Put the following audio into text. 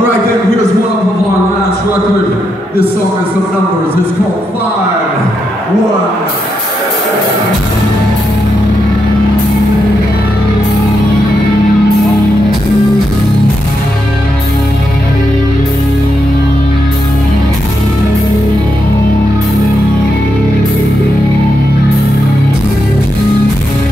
Alright then, here's one of our last record. This song is some numbers. It's called Five One.